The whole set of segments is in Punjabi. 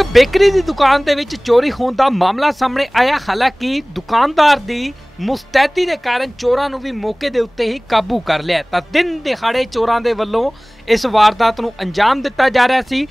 ਇੱਕ ਬੇਕਰੀ ਦੀ ਦੁਕਾਨ ਦੇ ਵਿੱਚ ਚੋਰੀ ਹੋਣ ਦਾ ਮਾਮਲਾ ਸਾਹਮਣੇ ਆਇਆ। ਹਾਲਾਂਕਿ ਦੁਕਾਨਦਾਰ ਦੀ ਮੁਸਤੈਦੀ ਦੇ ਕਾਰਨ ਚੋਰਾਂ ਨੂੰ ਵੀ ਮੌਕੇ ਦੇ ਉੱਤੇ ਹੀ ਕਾਬੂ ਕਰ ਲਿਆ। ਤਾਂ ਦਿਨ ਦਿਹਾੜੇ ਚੋਰਾਂ ਦੇ ਵੱਲੋਂ ਇਸ ਵਾਰਦਾਤ ਨੂੰ ਅੰਜਾਮ ਦਿੱਤਾ ਜਾ ਰਿਹਾ ਸੀ।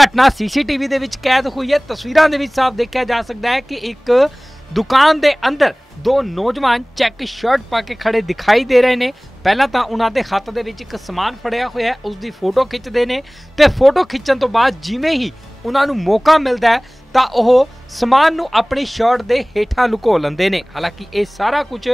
ਘਟਨਾ ਸੀਸੀਟੀਵੀ ਦੇ ਵਿੱਚ ਕੈਦ ਹੋਈ ਹੈ। ਤਸਵੀਰਾਂ ਦੇ ਵਿੱਚ ਸਾਫ਼ ਦੇਖਿਆ ਜਾ ਸਕਦਾ ਹੈ ਕਿ ਇੱਕ ਦੁਕਾਨ ਦੇ ਅੰਦਰ ਦੋ ਨੌਜਵਾਨ ਚੈੱਕ ਸ਼ਰਟ ਪਾ ਕੇ ਖੜੇ ਦਿਖਾਈ ਦੇ ਰਹੇ ਨੇ। ਪਹਿਲਾਂ ਤਾਂ ਉਹਨਾਂ ਦੇ ਹੱਥ ਦੇ ਵਿੱਚ ਇੱਕ ਸਮਾਨ ਫੜਿਆ ਹੋਇਆ ਹੈ ਉਸ ਦੀ ਫੋਟੋ ਖਿੱਚਦੇ ਨੇ ਤੇ ਫੋਟੋ ਖਿੱਚਣ ਤੋਂ ਬਾਅਦ ਜਿਵੇਂ ਹੀ ਉਹਨਾਂ ਨੂੰ ਮੌਕਾ ਮਿਲਦਾ ਹੈ, ਤਾਂ ਉਹ ਸਮਾਨ ਨੂੰ ਆਪਣੀ ਸ਼ਰਟ ਦੇ ਹੇਠਾਂ ਲੁਕੋ ਲੈਂਦੇ ਨੇ। ਹਾਲਾਂਕਿ ਇਹ ਸਾਰਾ ਕੁਝ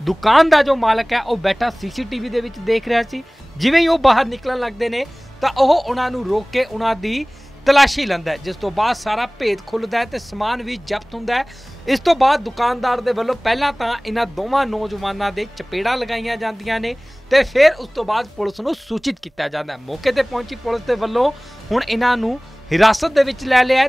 ਦੁਕਾਨ ਦਾ ਜੋ ਮਾਲਕ ਹੈ, ਉਹ ਬੈਠਾ ਸੀਸੀਟੀਵੀ ਦੇ ਵਿੱਚ ਦੇਖ ਰਿਹਾ ਸੀ। ਜਿਵੇਂ ਹੀ ਉਹ ਬਾਹਰ ਨਿਕਲਣ ਲੱਗਦੇ ਨੇ, ਤਾਂ ਉਹ ਉਹਨਾਂ ਨੂੰ ਰੋਕ ਕੇ ਉਹਨਾਂ ਦੀ ਤਲਾਸ਼ੀ ਲੈਂਦਾ ਜਿਸ ਤੋਂ ਬਾਅਦ ਸਾਰਾ ਭੇਦ ਖੁੱਲਦਾ ਹੈ ਤੇ ਸਮਾਨ ਵੀ ਜ਼ਬਤ ਹੁੰਦਾ ਹੈ। ਇਸ ਤੋਂ ਬਾਅਦ ਦੁਕਾਨਦਾਰ ਦੇ ਵੱਲੋਂ ਪਹਿਲਾਂ ਤਾਂ ਇਹਨਾਂ ਦੋਵਾਂ ਨੌਜਵਾਨਾਂ ਦੇ ਚਪੇੜਾਂ ਲਗਾਈਆਂ ਜਾਂਦੀਆਂ ਨੇ ਤੇ ਫਿਰ ਉਸ ਤੋਂ ਬਾਅਦ ਪੁਲਿਸ ਨੂੰ ਸੂਚਿਤ ਕੀਤਾ ਜਾਂਦਾ ਹੈ। ਮੌਕੇ ਤੇ ਪਹੁੰਚੀ ਪੁਲਿਸ ਦੇ ਵੱਲੋਂ ਹੁਣ ਇਹਨਾਂ ਨੂੰ ਹਿਰਾਸਤ ਦੇ ਵਿੱਚ ਲੈ ਲਿਆ ਹੈ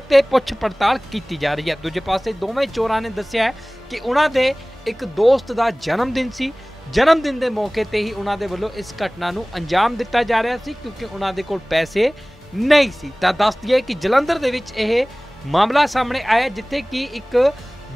ਤੇ ਪੁੱਛ ਪੜਤਾਲ ਕੀਤੀ ਜਾ ਰਹੀ ਹੈ। ਦੂਜੇ ਪਾਸੇ ਦੋਵੇਂ ਚੋਰਾਂ ਨੇ ਦੱਸਿਆ ਕਿ ਉਹਨਾਂ ਦੇ ਇੱਕ ਦੋਸਤ ਦਾ ਜਨਮ ਦਿਨ ਸੀ। ਜਨਮ ਦਿਨ ਦੇ ਮੌਕੇ ਤੇ ਹੀ ਉਹਨਾਂ ਦੇ ਵੱਲੋਂ ਇਸ ਘਟਨਾ ਨੂੰ ਅੰਜਾਮ ਦਿੱਤਾ ਜਾ ਰਿਹਾ ਸੀ ਕਿਉਂਕਿ ਉਹਨਾਂ ਦੇ ਕੋਲ ਪੈਸੇ ਨਹੀਂ ਸੀ। ਤਾਂ ਦੱਸ ਦਈਏ ਕਿ ਜਲੰਧਰ ਦੇ ਵਿੱਚ ਇਹ ਮਾਮਲਾ ਸਾਹਮਣੇ ਆਇਆ ਜਿੱਥੇ ਕਿ ਇੱਕ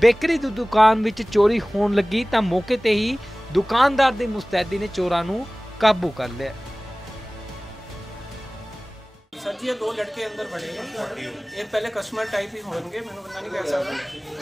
ਬੇਕਰੀ ਦੀ ਦੁਕਾਨ ਵਿੱਚ ਚੋਰੀ ਹੋਣ ਲੱਗੀ। ਤਾਂ ਮੌਕੇ ਤੇ ਹੀ ਦੁਕਾਨਦਾਰ ਦੀ ਮੁਸਤੈਦੀ ਨੇ ਚੋਰਾਂ ਨੂੰ ਕਾਬੂ ਕਰ ਲਿਆ। ਸਰ ਜੀ ਇਹ ਦੋ ਲੜਕੇ ਅੰਦਰ ਬੜੇ ਨੇ। ਇਹ ਪਹਿਲੇ ਕਸਟਮਰ ਟਾਈਪ ਹੀ ਹੋਣਗੇ ਮੈਨੂੰ ਬੰਦਾ ਨਹੀਂ ਕਹਿ ਸਕਦਾ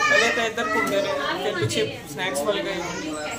ਪਹਿਲੇ ਤਾਂ ਇੱਧਰ ਘੁੰਮਦੇ ਰਹੇ ਫਿਰ ਪਿੱਛੇ ਸਨੈਕਸ ਵੱਲ ਗਏ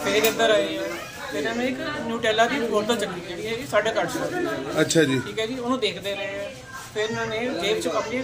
ਫਿਰ ਇੱਧਰ ਆਏ। ਫਿਰ ਇਹਨਾਂ ਨੇ ਇੱਕ ਨਿਊਟੈਲਾ ਦੀ ਬੋਤਲ ਚੱਕੀ ਜਿਹੜੀ ਹੈ 850 ਦੀ ਅੱਛਾ ਜੀ। ਠੀਕ ਹੈ ਜੀ ਉਹਨੂੰ ਦੇਖਦੇ ਰਹੇ। ਫਿਰ ਇਹਨਾਂ ਨੇ ਜੇਬ ਚ ਆਪਣੀ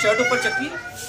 ਸ਼ਰਟ ਉੱਪਰ ਚੱਕੀ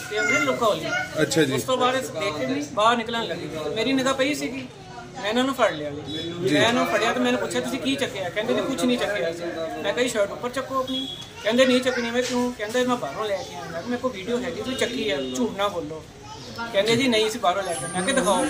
ਤੇ ਉਹਨੇ ਲੁਕਾ ਲਈ ਅੱਛਾ ਜੀ। ਉਸ ਤੋਂ ਬਾਅਦ ਇਹ ਦੇਖ ਕੇ ਨਹੀਂ ਬਾਹਰ ਨਿਕਲਣ ਲੱਗੀ। ਮੇਰੀ ਨਿਗਾਹ ਪਈ ਸੀਗੀ ਮੈਂ ਇਹਨਾਂ ਨੂੰ ਫੜ ਲਿਆ ਜੀ। ਮੈਂ ਇਹਨਾਂ ਨੂੰ ਫੜਿਆ ਤੇ ਮੈਨੂੰ ਪੁੱਛਿਆ ਤੁਸੀਂ ਕੀ ਚੱਕਿਆ? ਕਹਿੰਦੇ ਨੇ ਕੁਝ ਨਹੀਂ ਚੱਕਿਆ ਸੀ ਮੈਂ ਕਹੀ ਸ਼ਰਟ ਉੱਪਰ ਚੱਕੋ ਆਪਣੀ। ਕਹਿੰਦੇ ਨਹੀਂ ਚੱਕਣੀ ਮੈਂ ਕਿਉਂ? ਕਹਿੰਦੇ ਮੈਂ ਬਾਹਰੋਂ ਲੈ ਕੇ ਆਇਆ। ਮੇਰੇ ਕੋਲ ਵੀਡੀਓ ਹੈਗੀ ਤੁਸੀਂ ਚੱਕੀ ਹੈ ਝੂਠ ਨਾ ਬੋਲੋ। ਕਹਿੰਦੇ ਜੀ ਨਹੀਂ ਸੀ ਬਾਹਰੋਂ ਲੈ ਕੇ ਮੈਂ ਕਿ ਦਿਖਾਓ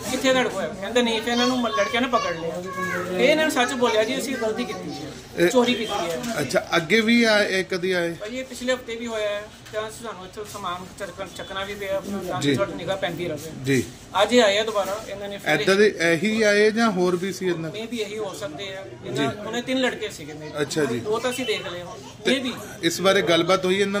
ਕਿੱਥੇ ਕੋਲ ਹੈ ਕਹਿੰਦੇ ਨਹੀਂ ਫਿਰ ਇਹਨਾਂ ਨੂੰ ਲੜਕਿਆਂ ਨੇ ਪਕੜ ਲਿਆ। ਫਿਰ ਇਹਨਾਂ ਨੇ ਸੱਚ ਬੋਲਿਆ ਜੀ ਅਸੀਂ ਗਲਤੀ ਕੀਤੀ ਹੈ ਚੋਰੀ ਕੀਤੀ ਹੈ। ਅੱਛਾ ਅੱਗੇ ਵੀ ਆਏ ਇਹ ਕਦੀ ਆਏ? ਭਾਈ ਇਹ ਪਿਛਲੇ ਹਫ਼ਤੇ ਵੀ ਹੋਇਆ ਹੈ ਤਾਂ ਸਾਨੂੰ ਇੱਥੇ ਸਮਾਨ ਚੱਕਣ ਚੱਕਣਾ ਵੀ ਪਿਆ ਆਪਣਾ ਤਾਂ ਤੁਹਾਡੀ ਨਿਗਾਹ ਪੈਂਦੀ ਰਹੇ। ਜੀ। ਅੱਜ ਇਹ ਆਏ ਆ ਦੁਬਾਰਾ ਇਹਨਾਂ ਨੇ ਫਿਰ ਐਦਾਂ ਦੇ ਇਹੀ ਆਏ ਜਾਂ ਹੋਰ ਵੀ ਸੀ ਇਹਨਾਂ? ਮੇ ਵੀ ਇਹੀ ਹੋ ਸਕਦੇ ਆ। ਇਹਨਾਂ ਉਹਨੇ ਤਿੰਨ ਲੜਕੇ ਸੀਗੇ ਮੇਰੇ। ਅੱਛਾ ਜੀ। ਦੋ ਤਾਂ ਅਸੀਂ ਦੇਖ ਲਏ ਹੁਣ। ਇਹ ਵੀ। ਇਸ ਬਾਰੇ ਗੱਲਬਾਤ ਹੋਈ ਇਹਨਾਂ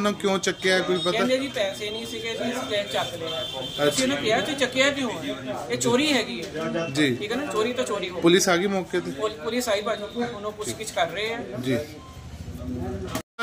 ਨੂੰ ਕਿਉਂ ਚੱਕਿਆ ਕੋਈ ਪਤਾ? ਕਹਿੰਦੇ ਜੀ ਪੈਸੇ ਨਹੀਂ ਸੀਗੇ ਜੀ ਇਸ ਚੱਕ ਲਿਆ ਅਸੀਂ ਉਹਨੂੰ ਕਿਹਾ ਤੁਸੀਂ ਚੱਕਿਆ ਕਿਉਂ ਹੈ? ਇਹ ਚੋਰੀ ਹੈਗੀ ਹੈ। ਜੀ। ਠੀਕ ਹੈ ਨਾ? ਚੋਰੀ ਤਾਂ ਚੋਰੀ ਹੋ ਗਈ। ਪੁਲਿਸ ਆ ਗਈ ਮੌਕੇ ਤੇ? ਪੁਲ- ਪੁਲਿਸ ਆਈ ਬਾਜੂ ਉਹਨੂੰ ਪੁੱਛਗਿੱਛ ਕਰ ਰਹੇ ਆ। ਜੀ।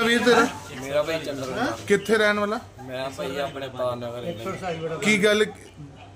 ਵੀਰ ਤੇਰਾ? ਮੇਰਾ ਭਾਈ ਚੰਦਰ ਕਿੱਥੇ ਰਹਿਣ ਵਾਲਾ? ਮੈਂ ਭਾਈ ਆਪਣੇ ਪਾਰ ਨਗਰ ਰਹਿੰਦਾ ਕੀ ਗੱਲ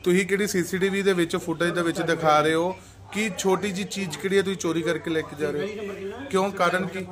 ਤੁਸੀਂ ਕਿਹੜੀ ਸੀਸੀਟੀਵੀ ਦੇ ਵਿੱਚ ਫੁਟੇਜ ਦੇ ਵਿੱਚ ਦਿਖਾ ਰਹੇ ਹੋ? ਕਿ ਛੋਟੀ ਜੀ ਚੀਜ਼ ਕਿਹੜੀ ਹੈ ਤੁਸੀਂ ਚੋਰੀ ਕਰਕੇ ਲੈ ਕੇ ਜਾ ਰਹੇ ਹੋ? ਕਿਉਂ? ਕਾਰਨ ਕੀ?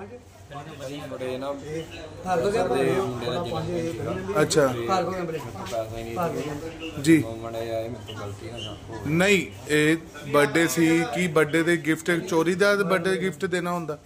ਭਾਈ ਬੜੇ ਨਾ ਕਰਦੇ ਮੁੰਡੇ ਦਾ ਜਨਮ ਸੀਗਾ ਅੱਛਾ। ਪੈਸਾ ਹੀ ਨਹੀਂ ਜੀ। ਉਹ ਮੜੇ ਆਏ ਮੇਰੇ ਤੋਂ ਗਲਤੀ ਨਾਲ ਨਾ ਨਹੀਂ ਇਹ ਬਰਥਡੇ ਸੀ। ਕੀ ਬਰਥਡੇ ਦੇ ਗਿਫਟ ਚੋਰੀ ਦਾ ਬਰਥਡੇ ਗਿਫਟ ਦੇਣਾ ਹੁੰਦਾ?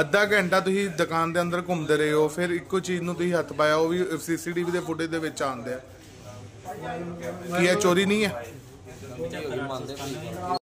ਅੱਧਾ ਘੰਟਾ ਤੁਸੀਂ ਦੁਕਾਨ ਦੇ ਅੰਦਰ ਘੁੰਮਦੇ ਰਹੇ ਹੋ ਫਿਰ ਇੱਕੋ ਚੀਜ਼ ਨੂੰ ਤੁਸੀਂ ਹੱਥ ਪਾਇਆ ਉਹ ਵੀ ਸੀਸੀਟੀਵੀ ਦੇ ਫੁਟੇਜ ਦੇ ਵਿੱਚ ਆਉਂਦੇ। ਆ ਕੀ ਇਹ ਚੋਰੀ ਨਹੀਂ ਹੈ? ਮੰਨਦੇ